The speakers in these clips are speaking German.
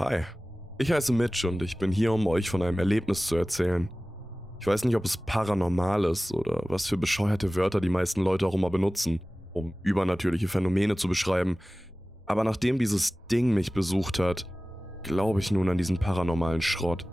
Hi, ich heiße Mitch und ich bin hier, um euch von einem Erlebnis zu erzählen. Ich weiß nicht, ob es paranormal ist oder was für bescheuerte Wörter die meisten Leute auch immer benutzen, um übernatürliche Phänomene zu beschreiben, aber nachdem dieses Ding mich besucht hat, glaube ich nun an diesen paranormalen Schrott.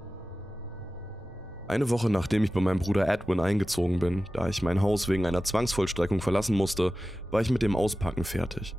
Eine Woche nachdem ich bei meinem Bruder Edwin eingezogen bin, da ich mein Haus wegen einer Zwangsvollstreckung verlassen musste, war ich mit dem Auspacken fertig.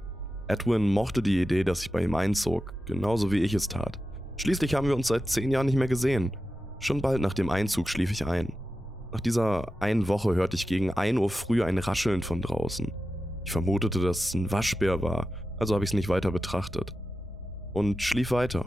Edwin mochte die Idee, dass ich bei ihm einzog, genauso wie ich es tat. Schließlich haben wir uns seit zehn Jahren nicht mehr gesehen. Schon bald nach dem Einzug schlief ich ein. Nach dieser einen Woche hörte ich gegen 1 Uhr früh ein Rascheln von draußen. Ich vermutete, dass es ein Waschbär war, also habe ich es nicht weiter betrachtet. Und schlief weiter.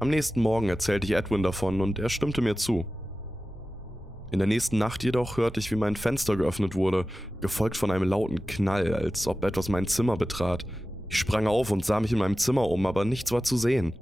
Am nächsten Morgen erzählte ich Edwin davon und er stimmte mir zu. In der nächsten Nacht jedoch hörte ich, wie mein Fenster geöffnet wurde, gefolgt von einem lauten Knall, als ob etwas mein Zimmer betrat. Ich sprang auf und sah mich in meinem Zimmer um, aber nichts war zu sehen.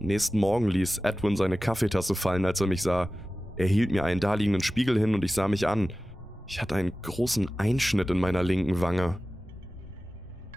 Am nächsten Morgen ließ Edwin seine Kaffeetasse fallen, als er mich sah. Er hielt mir einen daliegenden Spiegel hin und ich sah mich an. Ich hatte einen großen Einschnitt in meiner linken Wange.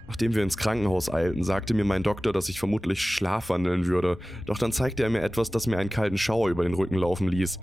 Nachdem wir ins Krankenhaus eilten, sagte mir mein Doktor, dass ich vermutlich schlafwandeln würde, doch dann zeigte er mir etwas, das mir einen kalten Schauer über den Rücken laufen ließ.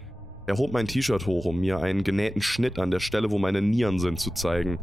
Er hob mein T-Shirt hoch, um mir einen genähten Schnitt an der Stelle, wo meine Nieren sind, zu zeigen.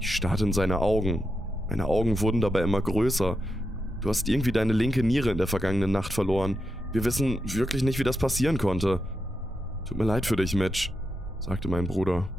Ich starrte in seine Augen. Meine Augen wurden dabei immer größer. Du hast irgendwie deine linke Niere in der vergangenen Nacht verloren. Wir wissen wirklich nicht, wie das passieren konnte. Tut mir leid für dich, Mitch, sagte mein Bruder.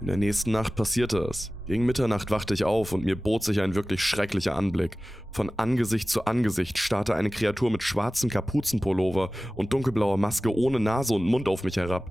In der nächsten Nacht passierte es. Gegen Mitternacht wachte ich auf und mir bot sich ein wirklich schrecklicher Anblick. Von Angesicht zu Angesicht starrte eine Kreatur mit schwarzem Kapuzenpullover und dunkelblauer Maske ohne Nase und Mund auf mich herab.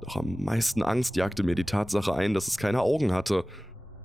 Doch am meisten Angst jagte mir die Tatsache ein, dass es keine Augen hatte.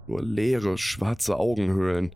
Nur leere, schwarze Augenhöhlen.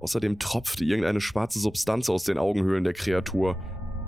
Außerdem tropfte irgendeine schwarze Substanz aus den Augenhöhlen der Kreatur.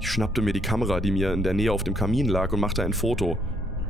Ich schnappte mir die Kamera, die mir in der Nähe auf dem Kamin lag, und machte ein Foto.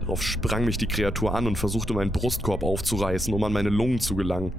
Darauf sprang mich die Kreatur an und versuchte meinen Brustkorb aufzureißen, um an meine Lungen zu gelangen.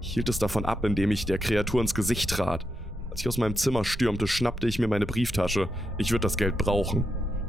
Ich hielt es davon ab, indem ich der Kreatur ins Gesicht trat. Als ich aus meinem Zimmer stürmte, schnappte ich mir meine Brieftasche. Ich würde das Geld brauchen.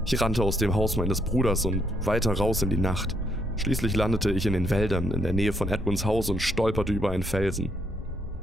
Ich rannte aus dem Haus meines Bruders und weiter raus in die Nacht. Schließlich landete ich in den Wäldern in der Nähe von Edwins Haus und stolperte über einen Felsen.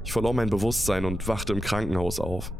Ich verlor mein Bewusstsein und wachte im Krankenhaus auf.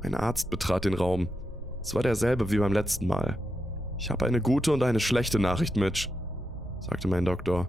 Ein Arzt betrat den Raum. Es war derselbe wie beim letzten Mal. Ich habe eine gute und eine schlechte Nachricht, Mitch, sagte mein Doktor.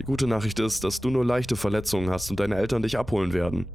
Die gute Nachricht ist, dass du nur leichte Verletzungen hast und deine Eltern dich abholen werden.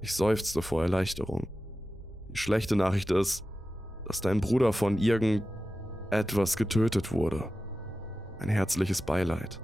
Ich seufzte vor Erleichterung. Die schlechte Nachricht ist, dass dein Bruder von irgend etwas getötet wurde. Ein herzliches Beileid.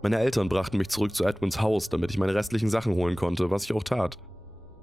Meine Eltern brachten mich zurück zu Edwins Haus, damit ich meine restlichen Sachen holen konnte, was ich auch tat.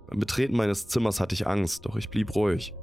Beim Betreten meines Zimmers hatte ich Angst, doch ich blieb ruhig.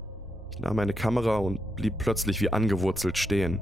Ich nahm meine Kamera und blieb plötzlich wie angewurzelt stehen.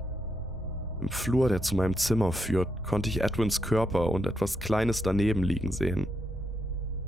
Im Flur, der zu meinem Zimmer führt, konnte ich Edwins Körper und etwas Kleines daneben liegen sehen.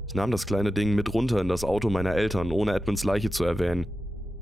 Ich nahm das kleine Ding mit runter in das Auto meiner Eltern, ohne Edwins Leiche zu erwähnen.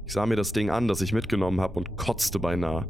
Ich sah mir das Ding an, das ich mitgenommen habe, und kotzte beinahe.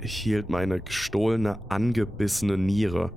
Ich hielt meine gestohlene, angebissene Niere,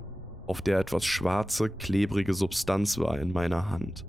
auf der etwas schwarze, klebrige Substanz war, in meiner Hand.